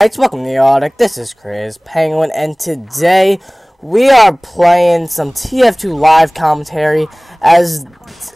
Alright, welcome to the Arctic. This is Crazed Penguin, and today we are playing some TF2 live commentary as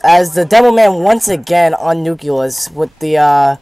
as the Demo Man once again on Nucleus with the uh,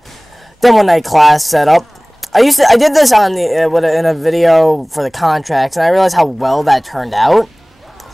Demo Knight class setup. I used to I did this on the uh, in a video for the contracts, and I realized how well that turned out.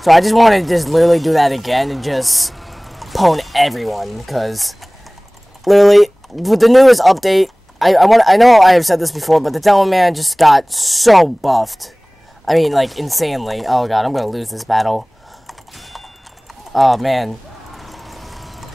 So I just wanted to just literally do that again and just pwn everyone because literally with the newest update I, I want I know I have said this before, but the Demo Man just got so buffed. I mean, like, insanely. Oh god, I'm gonna lose this battle. Oh man.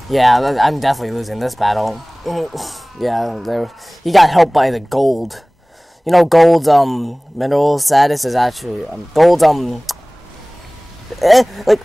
Yeah, I'm definitely losing this battle. yeah, there, he got helped by the gold. You know, gold's, um, mineral status is actually, um, gold's, um, eh, like,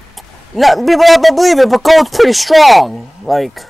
not, people don't believe it, but gold's pretty strong. Like,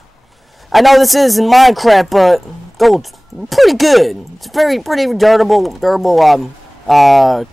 I know this is in Minecraft, but gold's pretty good. It's very pretty durable, durable um uh,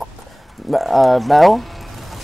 uh metal.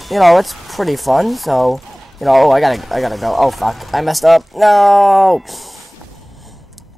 You know, it's pretty fun. So, you know, oh, I gotta, I gotta go. Oh fuck, I messed up. No.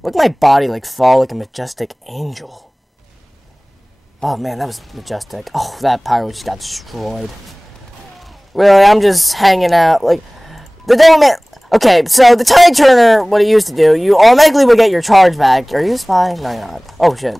Look, my body like fall like a majestic angel. Oh man, that was majestic. Oh, that pyro just got destroyed. Really, I'm just hanging out like the Demo Man. Okay, so the Tide Turner, what it used to do, you automatically would get your charge back. Are you a spy? No, you're not. Oh, shit.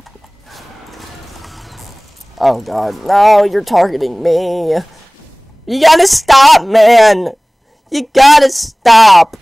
Oh, God. No, you're targeting me. You gotta stop, man. You gotta stop.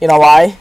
You know why?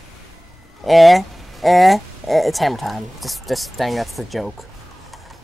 Eh, eh, eh. It's hammer time. Just, just dang, that's the joke.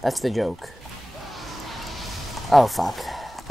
That's the joke. Oh, fuck.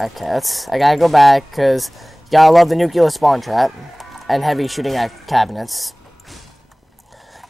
Okay, let's, I gotta go back, because you gotta love the nuclear spawn trap and heavy shooting at cabinets.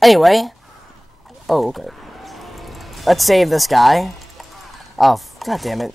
Anyway. Oh, okay. Let's save this guy. Oh, god damn it.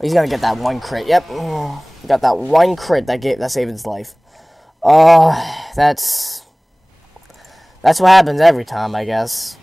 He's gonna get that one crit. Yep. He got that one crit that gave that saved his life. Oh, that's that's what happens every time, I guess.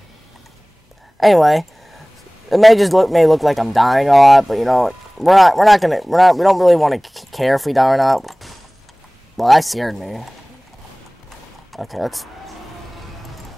Anyway, it may just look may look like I'm dying a lot, but you know, we're not we're not gonna we're not we don't really want to care if we die or not. Well, that scared me. Okay, let's...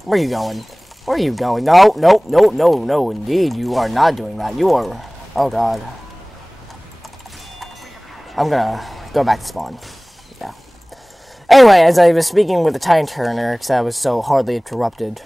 Where are you going? Where are you going? No, no, no, no, no, indeed. You are not doing that. You are... Oh, God. I'm gonna go back to spawn. Yeah. Anyway, as I was speaking with the Tide Turner, because I was so hardly interrupted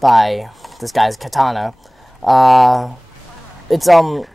by this guy's katana, uh, it's, um,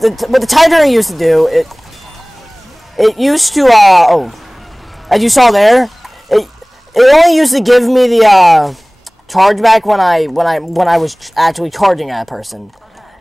the, what the Tide Turner used to do, it, it used to, uh, oh, as you saw there, it it only used to give me the uh, charge back when I when I when I was actually charging at a person.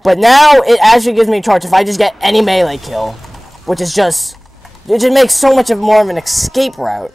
But now it actually gives me a charge if I just get any melee kill, which is just it just makes so much of more of an escape route.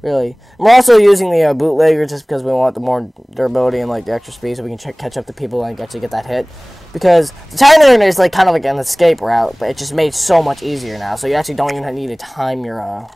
Really, we're also using the uh, bootlegger just because we want the more durability and like the extra speed, so we can catch up to people and actually get that hit. Because the Titan is like kind of like an escape route, but it just made so much easier now. So you actually don't even need to time your uh,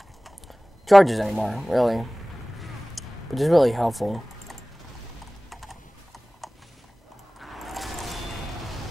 charges anymore, really. Which is really helpful.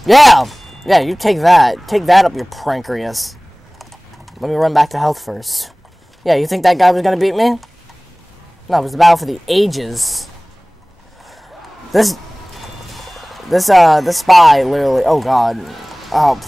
Yeah! Yeah, you take that. Take that up your prankerius. Let me run back to health first. Yeah, you think that guy was gonna beat me? No, it was the battle for the ages. This... This, uh, this spy literally... Oh, God. Oh.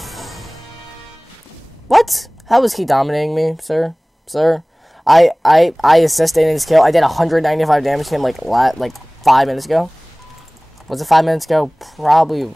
What? How was he dominating me, sir? Sir? I I I assisted in his kill. I did 195 damage to him like like five minutes ago. Was it five minutes ago? Probably.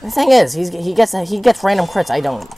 The thing is, he's he gets he gets random crits. I don't.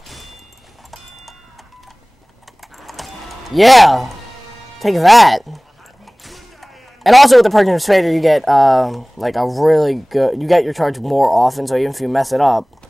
Yeah, take that. And also with the Persian Persuader, you get um, like a really good. You get your charge more often, so even if you mess it up,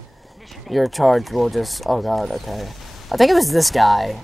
your charge will just. Oh god, okay. I think it was this guy.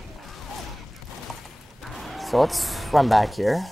So let's run back here.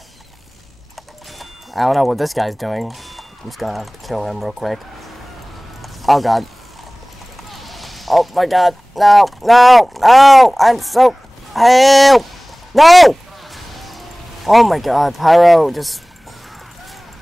I don't know what this guy's doing. I'm just gonna kill him real quick. Oh god. Oh my god. No, no, no! I'm so... Help! No! Oh my god, Pyro just...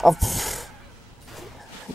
Oh,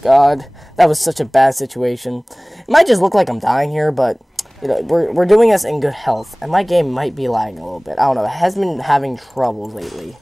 god. That was such a bad situation. It might just look like I'm dying here, but you know, we're, we're doing this in good health, and my game might be lagging a little bit. I don't know, it has been having troubles lately.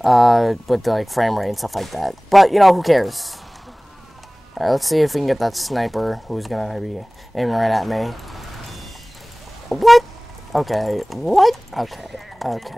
uh, with the, like frame rate and stuff like that. But you know, who cares? All right, let's see if we can get that sniper who's gonna be aiming right at me. What? Okay. What? Okay. Okay.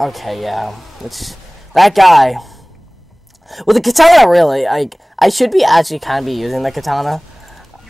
Okay. Yeah. Let's. That guy. With the katana, really, like I should be actually kind of be using the katana.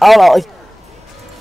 I don't know. Like,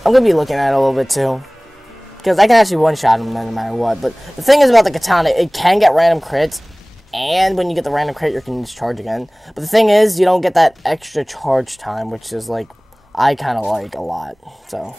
I'm gonna be looking at it a little bit too. Because I can actually one-shot him no matter what. But the thing is about the katana, it can get random crits. And when you get the random crit, you can charge again. But the thing is, you don't get that extra charge time, which is, like, I kind of like a lot. So,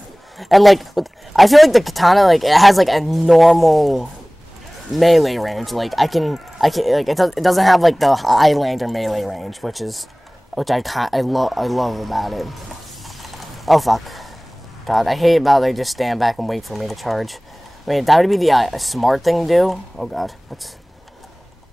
and, like, with, I feel like the katana, like, it has, like, a normal melee range. Like, I can, I can, like, it, does, it doesn't have, like, the Highlander melee range, which is, which I, I, love I love about it. Oh, fuck. God, I hate about they just stand back and wait for me to charge. I mean, that would be the uh, smart thing to do. Oh god, let's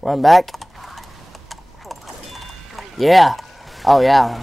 run back. Yeah. Oh yeah.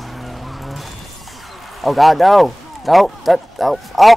Oh god, no. No. That. Oh. Oh.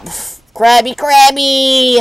Crabby, crabby.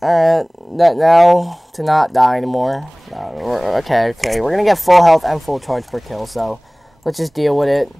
Alright, that now to not die anymore. Okay, okay. We're gonna get full health and full charge per kill, so let's just deal with it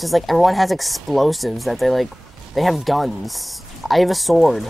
just like everyone has explosives that they like they have guns. I have a sword.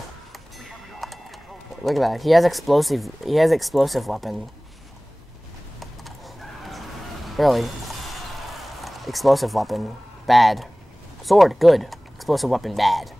Look at that. He has explosive he has explosive weapon. Really. Explosive weapon. Bad. Sword, good. Explosive weapon, bad.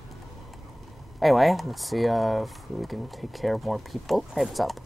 Anyway, let's see uh, if we can take care of more people. Hey, what's up?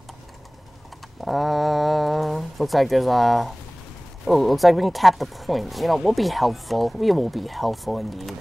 Uh, looks like there's a Oh, looks like we can cap the point. You know, we'll be helpful. We will be helpful indeed.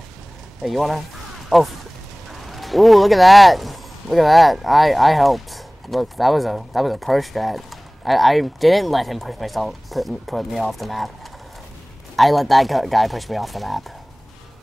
Hey, you wanna? Oh, ooh, look at that! Look at that! I I helped. Look, that was a that was a pro strat. I I didn't let him push myself put put me off the map. I let that guy push me off the map.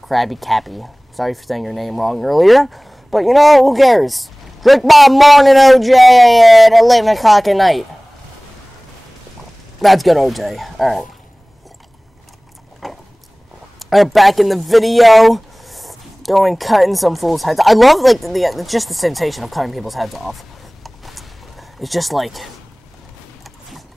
Krabby Cappy. Sorry for saying your name wrong earlier, but you know who cares? Good morning, OJ, at 11 o'clock at night. That's good, OJ. Alright. Alright, back in the video. Going cutting some fools' heads. I love, like, the, the, just the sensation of cutting people's heads off. It's just like...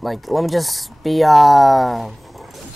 Like, let me just be, uh...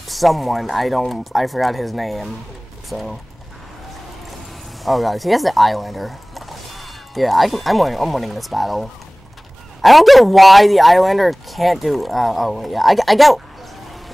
Someone. I don't... I forgot his name. So... Oh, guys. He has the Eyelander. Yeah, I can, I'm winning, I'm winning this battle. I don't get why the Eyelander can't do. Uh, oh yeah, I, I get.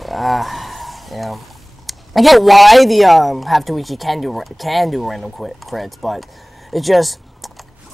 Uh, yeah, I get why the um Half-Zatoichi can do can do random crits, but it's just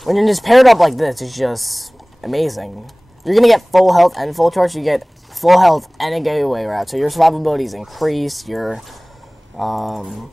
when you're just paired up like this, it's just amazing. You're gonna get full health and full charge. You get full health and a gateway route, so your survivability is increased. Your um,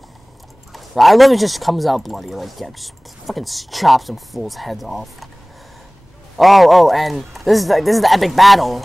I love it. Just comes out bloody, like yeah, just fucking chop some fools' heads off. Oh, oh, and this is the, this is the epic battle.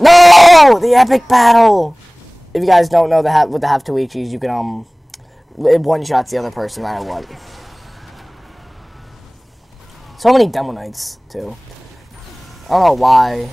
No, the epic battle. If you guys don't know the with the Half-Zatoichis, you can um, it one shots the other person no matter what. So many Demo Knights too. I don't know why.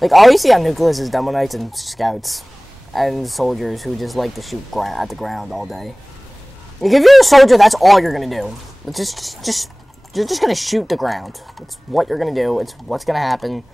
Like all you see on Nucleus is Demo Knights and Scouts, and soldiers who just like to shoot at the ground all day. Like if you're a soldier, that's all you're gonna do. Just, just, just you're just gonna shoot the ground. It's what you're gonna do. It's what's gonna happen.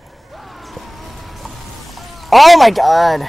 Oh my god!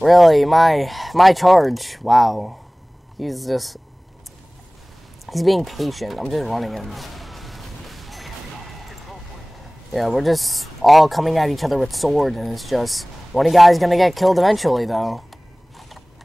Really, my my charge. Wow. He's just he's being patient. I'm just running him. Yeah, we're just all coming at each other with sword, and it's just one of guys gonna get killed eventually, though.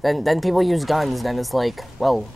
Then then people use guns. Then it's like, well,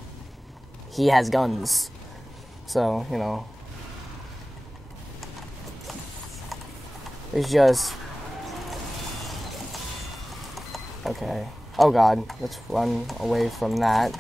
he has guns. So, you know. It's just... Okay. Oh god, let's run away from that.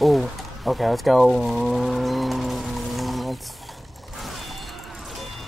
Oh, okay, let's go. Let's...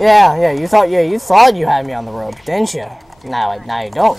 Yeah, yeah, you thought, yeah, you thought you had me on the rope, didn't you? Now, now you don't.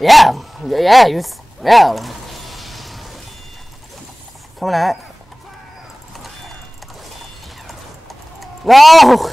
Yeah, yeah, you, yeah. Coming at. No!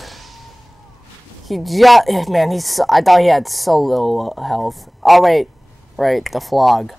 He just, eh, man, he's, I thought he had so little health. Oh, wait, right, the flog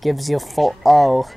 gives you full, oh.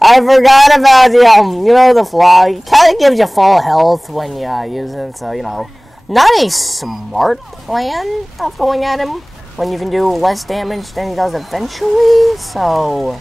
I forgot about the, um, you know, the flog. Kind of gives you full health when you uh, it, so, you know, not a smart plan of going at him when you can do less damage than he does eventually, so,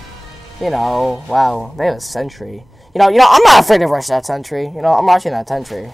you know, wow, they have a sentry. You know, you know, I'm not afraid to rush that sentry. You know, I'm rushing that sentry.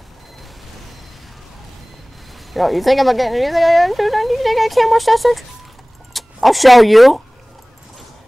You you think I'm getting? You think I, you think I can't rush that sentry? I'll show you.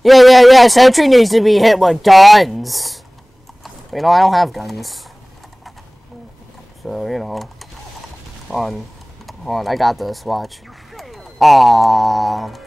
Yeah, yeah, yeah. Sentry needs to be hit with guns. You know, I don't have guns. So, you know. On. On. I got this. Watch. Aww.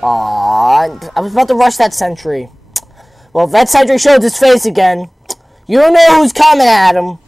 Aww. I was about to rush that sentry. Well, if that sentry shows his face again, you know who's coming at him.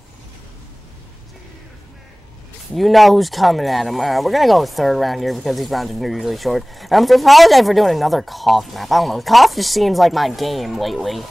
You know who's coming at him. Alright, we're gonna go third round here because these rounds are usually short. And I'm to apologize for doing another KOTH map. I don't know. KOTH just seems like my game lately.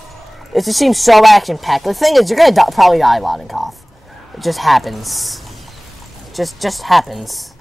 It just seems so action-packed. The thing is, you're gonna die, probably die a lot in KOTH. It just happens. Just, just happens.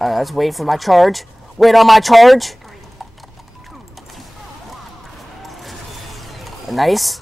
Alright, let's wait for my charge. Wait on my charge. Nice.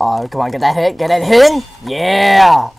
Uh, come on, get that hit. Get that hit. Yeah.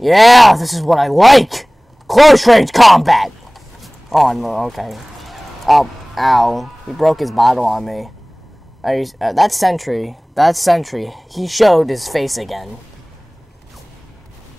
Yeah, this is what I like. Close range combat. Oh, no, okay. Oh, ow. He broke his bottle on me. I, uh, that's Sentry. That's Sentry. He showed his face again.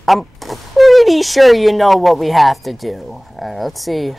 I'm pretty sure you know what we have to do. Alright, let's see.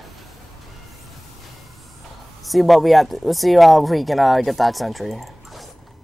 See what we have to... Let's see uh, if we can uh, get that Sentry.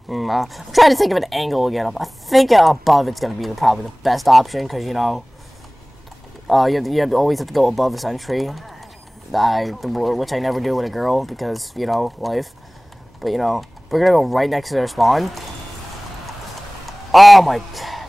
Mm, uh, I'm trying to think of an angle again. I think above it's going to be the, probably the best option because, you know, uh, you, you always have to go above a sentry. I, which I never do with a girl because, you know, life. But, you know, we're going to go right next to their spawn. Oh my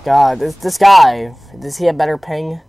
god, this, this guy, does he have better ping?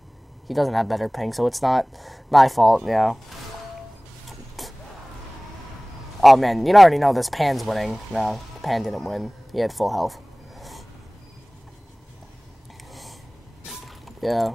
He doesn't have better ping, so it's not my fault, yeah. Oh man, you already know this Pan's winning. No. Pan didn't win. He had full health. Yeah.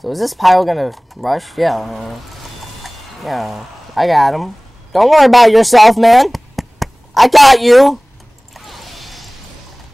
So is this Pyro gonna rush? Yeah. Yeah. I got him. Don't worry about yourself, man. I got you.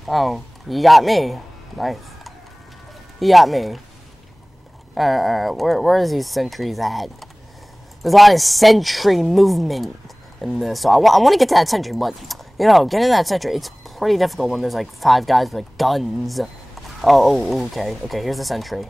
Oh, you got me. Nice. He got me. Alright, alright. Where, where is these sentries at? There's a lot of sentry movement in this. So I, wa I want to get to that sentry, but you know, getting that sentry, it's pretty difficult when there's like five guys with guns. Oh, oh, oh, okay, okay, here's the sentry.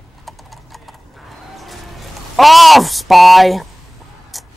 Oh, Spy!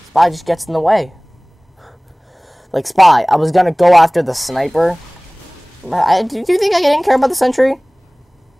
Spy just gets in the way. Like, Spy, I was gonna go after the sniper. I, do you think I didn't care about the sentry?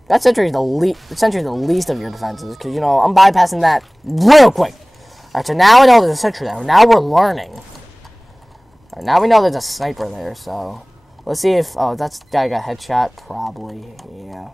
That sentry is the least. Sentry is the least of your defenses, because you know I'm bypassing that real quick. Alright, so now I know there's a sentry. Now we're learning. Right, now we know there's a sniper there, so... Let's see if... Oh, that guy got headshot. Probably, yeah.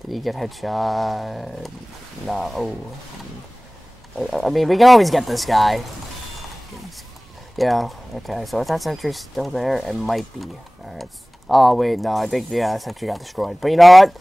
Did he get headshot? No. Oh. I mean, we can always get this guy. Yeah, okay. So if that sentry's still there, it might be. Alright. Oh, wait, no. I think the uh, sentry got destroyed. But you know what?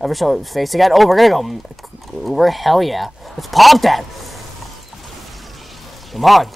Ever show his face again? Oh, we're gonna go Uber? Hell yeah. Let's pop that! Come on.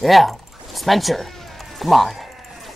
Yeah. Spencer! Come on.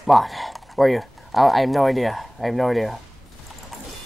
Come on. Where are you? I, I have no idea. I have no idea.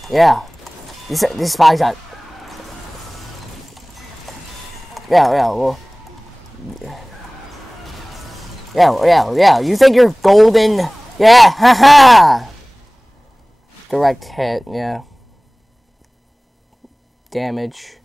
Yeah. These, these spies got... Yeah, yeah, well... Yeah, yeah, yeah. You think you're golden? Yeah, haha! Direct hit, yeah. Damage.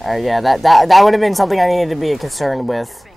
Alright, uh, yeah, that, that, that would have been something I needed to be concerned with.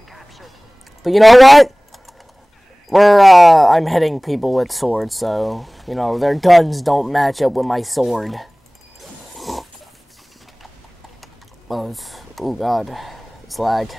But you know what? We're, uh, I'm hitting people with swords, so, you know, their guns don't match up with my sword. Oh, oh god. It's lag.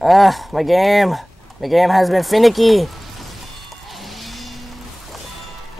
Ah, my game. My game has been finicky.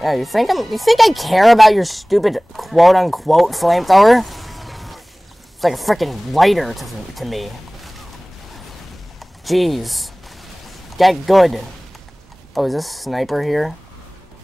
Yeah, you think I'm, you think I care about your stupid quote-unquote flamethrower? It's like a freaking lighter to, to me. Jeez. Get good. Oh, is this sniper here?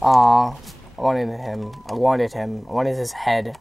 Aw. I wanted him. I wanted him. I wanted his head.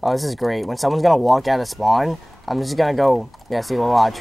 Oh, this is great. When someone's gonna walk out of spawn, I'm just gonna go. Yeah, see, we'll watch.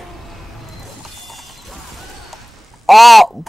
Oh!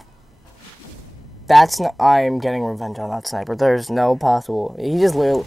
That's not. I'm getting revenge on that sniper. There's no possible. He just literally.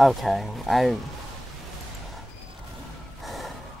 Okay, I.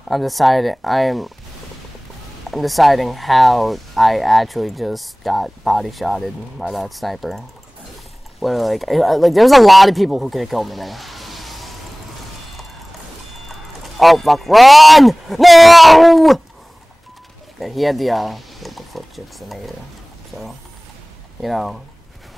I'm deciding. I'm. I'm deciding how I actually just got body shotted by that sniper. Literally, like, like there's a lot of people who could have killed me there. Oh fuck! Run! No! Yeah, he had the uh, the foot jitsinator, so you know,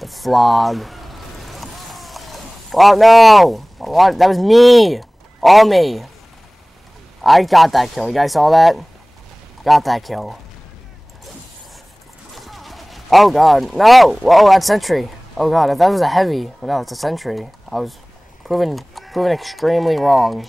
the flog. Oh no! What? That was me! All me! I got that kill. You guys saw that? Got that kill. Oh god, no! Whoa, that sentry. Oh god, if that was a heavy, no, it's a sentry. I was proven proven extremely wrong.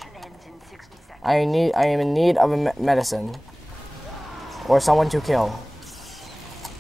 I need I am in need of a me medicine. Or someone to kill.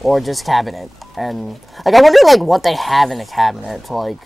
Or just cabinet. And like I wonder like what they have in the cabinet to like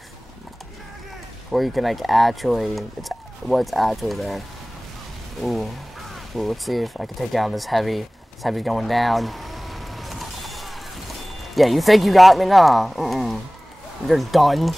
where you can like actually it's what's actually there. Ooh. Ooh, let's see if I can take down this heavy. This heavy's going down. Yeah, you think you got me? Nah. Mm-mm. You're done.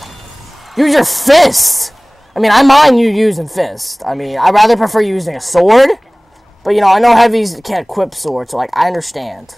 Use your fist! I mean, I mind you using fist. I mean, I rather prefer using a sword. But, you know, I know heavies can't equip swords, so, like, I understand.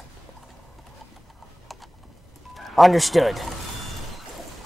Understood.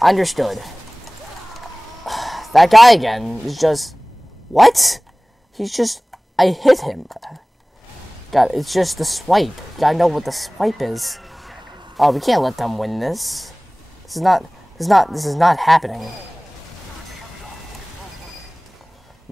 Understood. That guy again is just... What? He's just... I hit him. God, it's just the swipe. I know what the swipe is. Oh, we can't let them win this. This is not... This is not... This is not happening.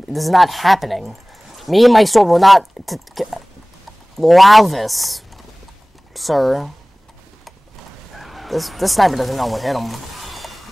This is not happening. Me and my sword will not allow this, sir. This this sniper doesn't know what hit him.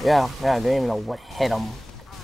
Yeah, yeah, they didn't even know what hit him.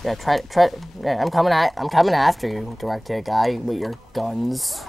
Yeah, try try. Yeah, I'm coming at I'm coming after you, direct hit guy, with your guns.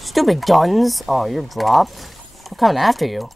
Stupid guns. Oh, you're dropped. I'm coming after you.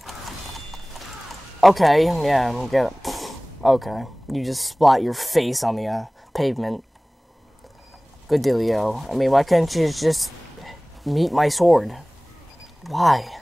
Okay, yeah, get it. Okay, you just splat your face on the uh, pavement. Good dealio. I mean, why couldn't you just meet my sword? Why?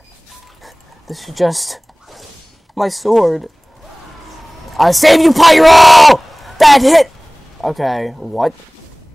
This is just my sword. I save you, Pyro! That hit! Okay, what?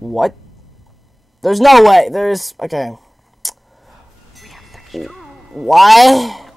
What? There's no way. There's... Okay. Why?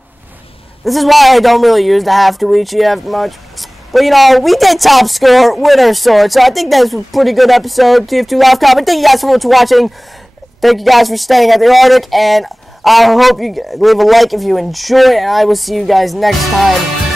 This is why I don't really use the half to EF much. But, you know, we did top score with our sword, so I think that's a pretty good episode. TF2 Live Comment. Thank you guys so much for watching. Thank you guys for staying at the Arctic, and I hope you leave a like if you enjoy, and I will see you guys next time.